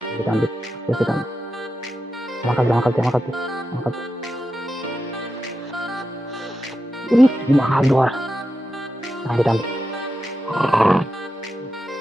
টান দে এসে টান আমার কাছে আমার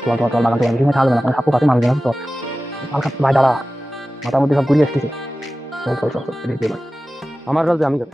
চল চল চল বাগান চল বেশি না সাপু কাছে ভাই দাঁড়া মাথার মধ্যে সব ঘুরিয়ে আসতেছে চল চল চল চল কাছে আমি যাব।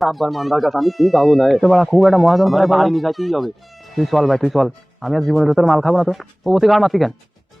আব্বার মান্দার কাছে আমি তুই যাব না তো বাড়া খুব একটা মহাজন বাড়ি নিয়ে যাইতেই হবে তুই চল ভাই তুই চল। আমি আর জীবনে তোর মাল খাব না তো। ও ওতে গাড় মারতি কেন?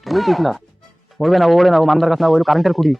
তুই ঠিক না। বলবে না ও বলে না ও মান্দার কাছে না ওই কারেন্টের খুঁটি।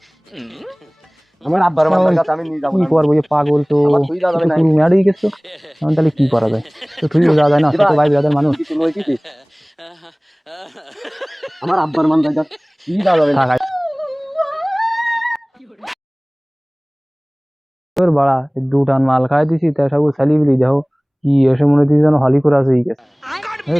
আমার আব্বার মান্দার কাছে আমি নিয়ে যাব কি করব এই পাগল তো? তুই যাবে না। গেছো? এখন তাহলে কি করা যায়? তো তুই যাওয়া যায় না তো ভাই বিরাদের মানুষ। কিছু নয় কিছু আমার আব্বার মান্দার কাছে তুই যাওয়া যাবে না? তোর বাড়া এই দুটান মাল খাই দিছি তা সব সালি বিলি যাও কি এসে মনে হচ্ছে যেন হলি করে আছে এই গেছে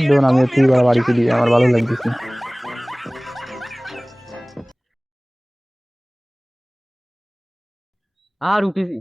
দোন আমি তুই বাড়া বাড়িতে আমার ভালো লাগতেছে আর উঠেছি।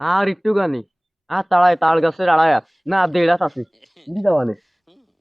আর একটু গানি। আর তাড়ায় তাল গাছের আড়ায়া না দেড়াত আছে। উঠি যাওয়ানে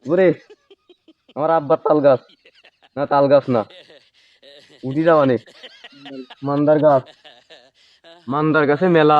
ওরে আমার আব্বার তাল গাছ। না তাল গাছ না। উঠি যাওয়ানে মান্দার গাছ। মান্দার গাছে মেলা।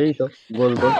এই তো? গোল গোল।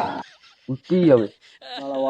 উঠতেই হবে।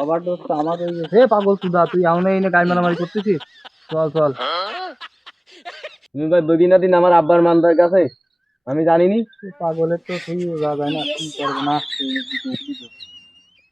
আবার দোস্ত আমার ওই হে পাগল সুদা তুই এখন এই গাই মারামারি করতেছিস? চল চল। তুমি ভাই দুদিন দিন আমার আব্বার মান্দার কাছে আমি জানিনি। পাগলের তো তুই যাওয়া যায় না কি করব না।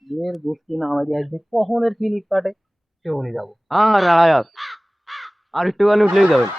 বিয়ের গোষ্ঠী না আমাদের আসবে কখনের পিনিক কাটে সেও নিয়ে যাব। আর আড়ায়াত আর একটুখানি উঠলেই যাবেন।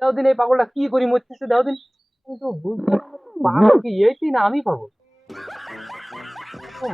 দাও দিন এই পাগলটা কি করি মরতেছে দাও দিন আমি তো বুঝতে পাগল কি এইটি না আমি পাগল?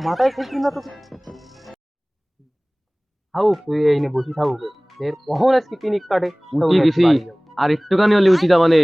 মাথায় খেলছি না তো থাকুক তুই এই নে বসি থাকুক। এর কখন আজকে পিনিক কাটে গেছি। আর একটুখানি হলে উচিত যাবানে